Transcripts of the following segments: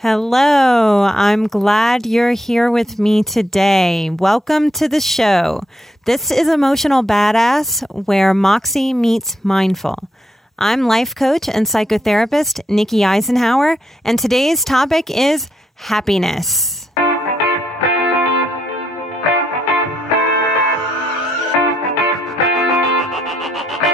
Hello, I'm glad you're here with me today. Welcome to the show. This is Emotional Badass, where Moxie meets Mindful. I'm life coach and psychotherapist Nikki Eisenhauer, and today's topic is happiness.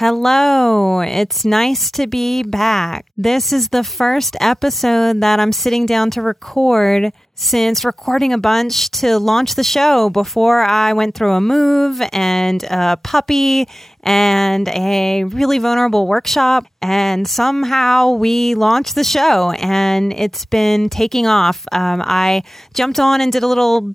Hello, it's nice to be back. This is the first episode that I'm sitting down to record since recording a bunch to launch the show before I went through a move and a puppy and a really vulnerable workshop. And somehow we launched the show and it's been taking off. Um, I jumped on and did a little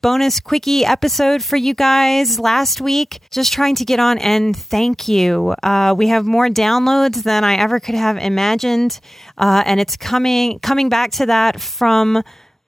bonus quickie episode for you guys last week. Just trying to get on and thank you. Uh, we have more downloads than I ever could have imagined, uh, and it's coming coming back to that from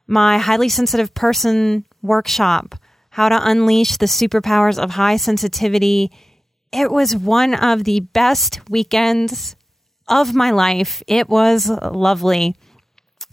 my highly sensitive person workshop. How to unleash the superpowers of high sensitivity. It was one of the best weekends of my life. It was lovely.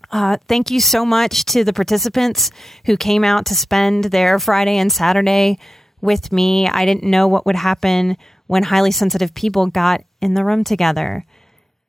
Uh, thank you so much to the participants who came out to spend their Friday and Saturday with me. I didn't know what would happen when highly sensitive people got in the room together.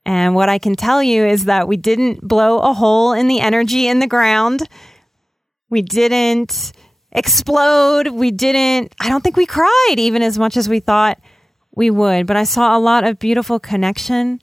And what I can tell you is that we didn't blow a hole in the energy in the ground. We didn't explode. We didn't, I don't think we cried even as much as we thought we would, but I saw a lot of beautiful connection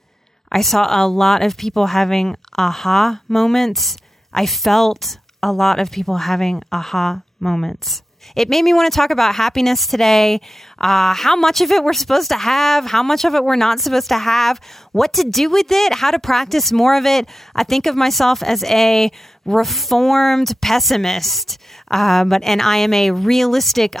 I saw a lot of people having aha moments. I felt a lot of people having aha moments. It made me want to talk about happiness today, uh, how much of it we're supposed to have, how much of it we're not supposed to have, what to do with it, how to practice more of it. I think of myself as a reformed pessimist, uh, but and I am a realistic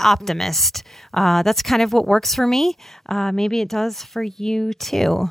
optimist. Uh, that's kind of what works for me. Uh, maybe it does for you too.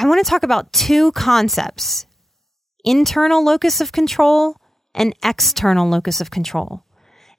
I want to talk about two concepts internal locus of control and external locus of control.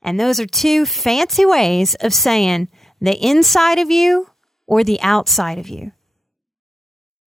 And those are two fancy ways of saying the inside of you or the outside of you.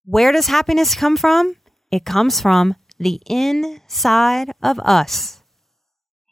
Where does happiness come from? It comes from the inside of us.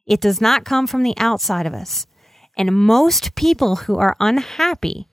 It does not come from the outside of us. And most people who are unhappy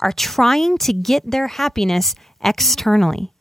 are trying to get their happiness externally.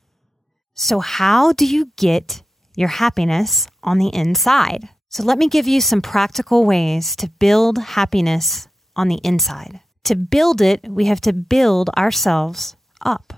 So, how do you get your happiness on the inside? So, let me give you some practical ways to build happiness on the inside. To build it, we have to build ourselves up.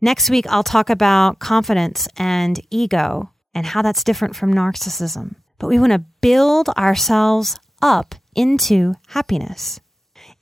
Next week, I'll talk about confidence and ego and how that's different from narcissism. But we want to build ourselves up into happiness.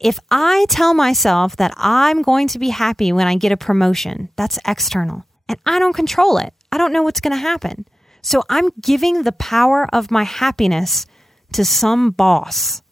If I tell myself that I'm going to be happy when I get a promotion, that's external and I don't control it. I don't know what's going to happen. So I'm giving the power of my happiness to some boss.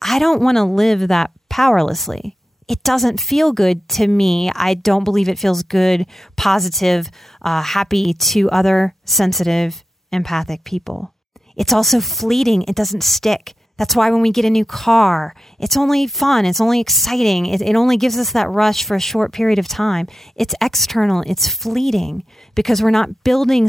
I don't want to live that powerlessly. It doesn't feel good to me. I don't believe it feels good, positive, uh, happy to other sensitive, empathic people. It's also fleeting. It doesn't stick. That's why when we get a new car, it's only fun, it's only exciting, it, it, only gives us that rush for a short period of time. It's external, it's fleeting because we're not building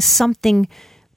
something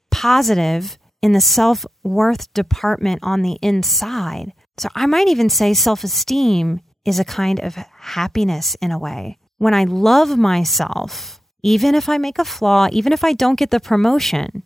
positive in the self worth department on the inside. So I might even say self esteem is a kind of happiness in a way. When I love myself, even if I make a flaw, even if I don't get the promotion,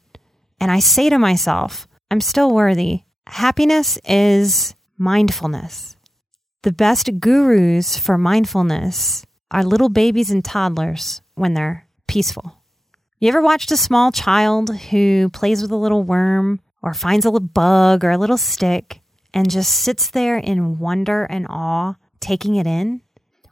and I say to myself, I'm still worthy, happiness is mindfulness. The best gurus for mindfulness are little babies and toddlers when they're peaceful. You ever watched a small child who plays with a little worm or finds a little bug or a little stick and just sits there in wonder and awe, taking it in?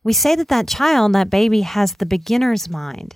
We say that that child, that baby, has the beginner's mind.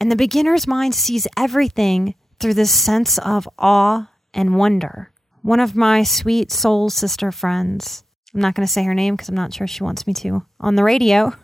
And the beginner's mind sees everything through this sense of awe and wonder. One of my sweet soul sister friends, I'm not going to say her name because I'm not sure she wants me to on the radio,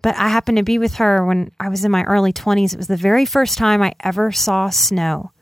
but I happened to be with her when I was in my early 20s. It was the very first time I ever saw snow.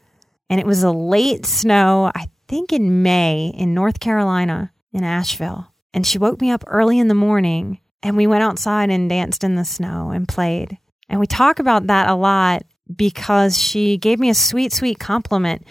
And it was a late snow, I think in May in North Carolina, in Asheville. And she woke me up early in the morning and we went outside and danced in the snow and played. And we talk about that a lot because she gave me a sweet, sweet compliment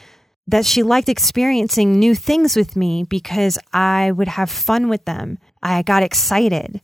that she liked experiencing new things with me because I would have fun with them. I got excited.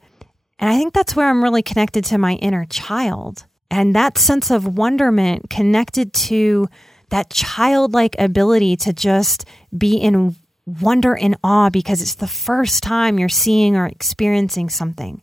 And I think that's where I'm really connected to my inner child. And that sense of wonderment connected to that childlike ability to just be in wonder and awe because it's the first time you're seeing or experiencing something.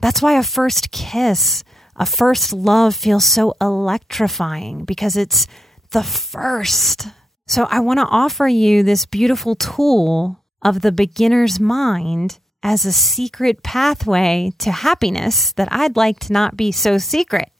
That's why a first kiss, a first love feels so electrifying because it's the first. So I want to offer you this beautiful tool of the beginner's mind as a secret pathway to happiness that I'd like to not be so secret.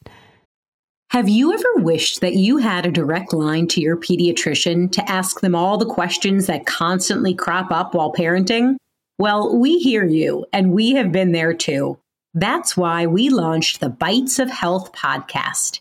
Have you ever wished that you had a direct line to your pediatrician to ask them all the questions that constantly crop up while parenting? Well, we hear you, and we have been there too. That's why we launched the Bites of Health podcast.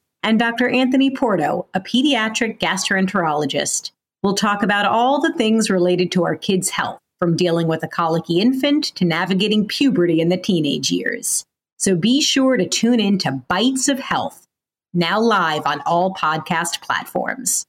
and Dr. Anthony Porto, a pediatric gastroenterologist. We'll talk about all the things related to our kids' health, from dealing with a colicky infant to navigating puberty in the teenage years. So be sure to tune in to Bites of Health, now live on all podcast platforms.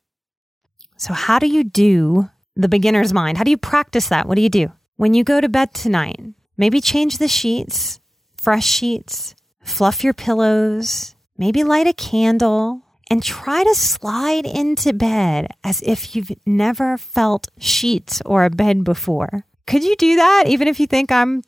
So, how do you do the beginner's mind? How do you practice that? What do you do? When you go to bed tonight, maybe change the sheets, fresh sheets, fluff your pillows, maybe light a candle, and try to slide into bed as if you've never felt sheets or a bed before. Could you do that even if you think I'm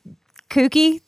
kooky,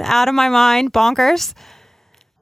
out of my mind, bonkers.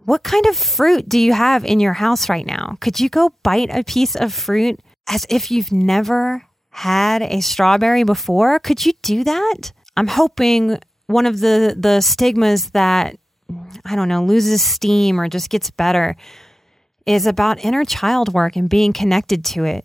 What kind of fruit do you have in your house right now? Could you go bite a piece of fruit as if you've never had a strawberry before? Could you do that? I'm hoping one of the the stigmas that I don't know loses steam or just gets better is about inner child work and being connected to it.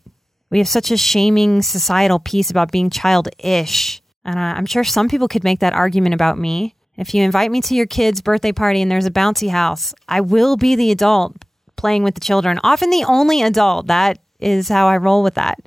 We have such a shaming societal piece about being childish and I'm sure some people could make that argument about me. If you invite me to your kid's birthday party and there's a bouncy house, I will be the adult playing with the children, often the only adult. That is how I roll with that.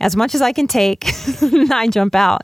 As much as I can take, I jump out.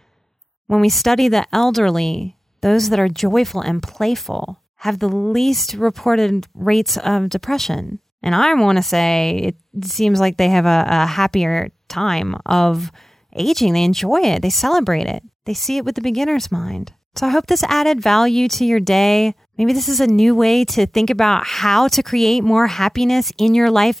When we study the elderly, those that are joyful and playful have the least reported rates of depression. And I want to say it seems like they have a, a happier time of aging. They enjoy it, they celebrate it, they see it with the beginner's mind. So I hope this added value to your day. Maybe this is a new way to think about how to create more happiness in your life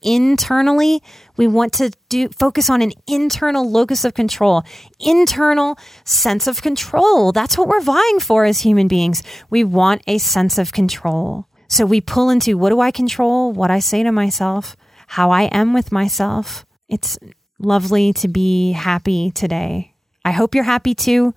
internally. We want to do focus on an internal locus of control, internal sense of control. That's what we're vying for as human beings. We want a sense of control. So we pull into what do I control? What I say to myself, how I am with myself. It's lovely to be happy today. I hope you're happy too.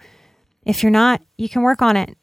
If you're not, you can work on it.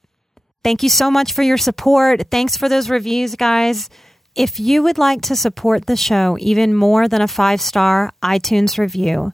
Thank you so much for your support. Thanks for those reviews, guys. If you would like to support the show even more than a five star iTunes review,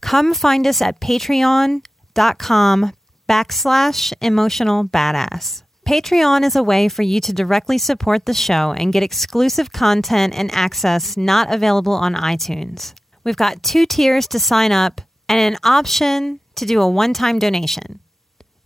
come find us at patreon.com backslash emotional badass. Patreon is a way for you to directly support the show and get exclusive content and access not available on iTunes. We've got two tiers to sign up and an option to do a one time donation.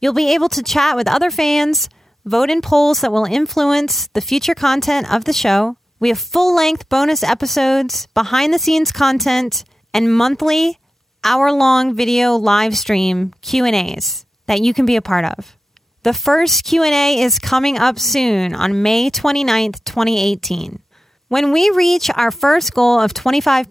You'll be able to chat with other fans, vote in polls that will influence the future content of the show. We have full length bonus episodes, behind the scenes content, and monthly hour long video live stream Q&As that you can be a part of. The first Q&A is coming up soon on May 29th, 2018. When we reach our first goal of 25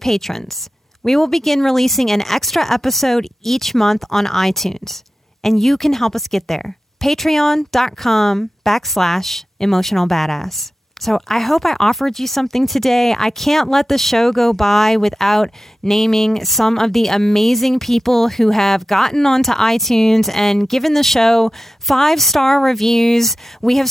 patrons, we will begin releasing an extra episode each month on iTunes, and you can help us get there. Patreon.com backslash emotional badass. So I hope I offered you something today. I can't let the show go by without naming some of the amazing people who have gotten onto iTunes and given the show five star reviews. We have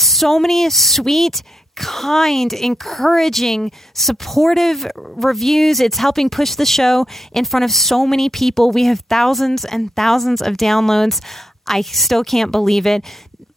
so many sweet, kind, encouraging, supportive reviews. It's helping push the show in front of so many people. We have thousands and thousands of downloads. I still can't believe it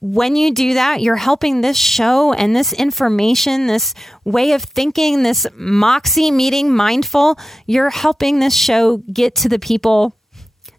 when you do that, you're helping this show and this information, this way of thinking, this Moxie meeting mindful, you're helping this show get to the people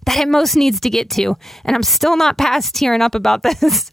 that it most needs to get to. And I'm still not past tearing up about this.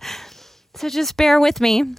So just bear with me.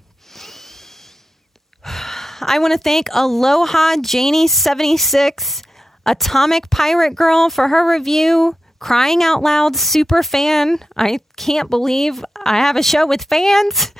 I want to thank Aloha Janie76, Atomic Pirate Girl for her review crying out loud super fan. I can't believe I have a show with fans.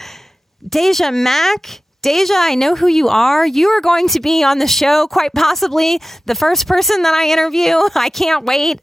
Deja Mack. Deja, I know who you are. You are going to be on the show, quite possibly the first person that I interview. I can't wait.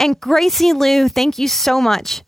And Gracie Lou, thank you so much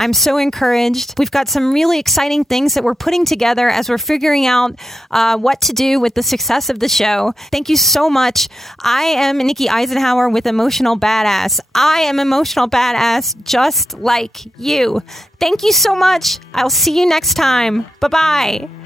I'm so encouraged. We've got some really exciting things that we're putting together as we're figuring out uh, what to do with the success of the show. Thank you so much. I am Nikki Eisenhauer with Emotional Badass. I am Emotional Badass just like you. Thank you so much. I'll see you next time. Bye bye.